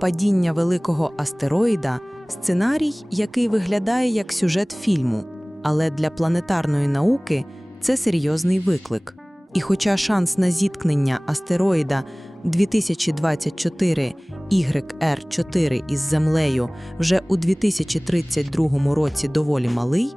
Падіння великого астероїда сценарій, який виглядає як сюжет фільму, але для планетарної науки це серйозний виклик. І хоча шанс на зіткнення астероїда 2024 YR4 із Землею вже у 2032 році доволі малий,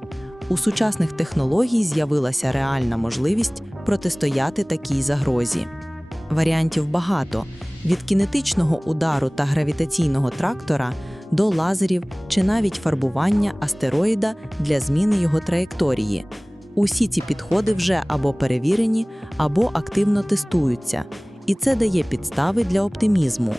у сучасних технологій з'явилася реальна можливість протистояти такій загрозі. Варіантів багато від кінетичного удару та гравітаційного трактора до лазерів чи навіть фарбування астероїда для зміни його траєкторії. Усі ці підходи вже або перевірені, або активно тестуються, і це дає підстави для оптимізму.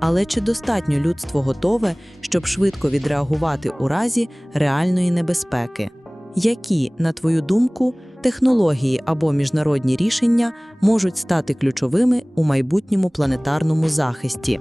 Але чи достатньо людство готове, щоб швидко відреагувати у разі реальної небезпеки? Які, на твою думку, технології або міжнародні рішення можуть стати ключовими у майбутньому планетарному захисті?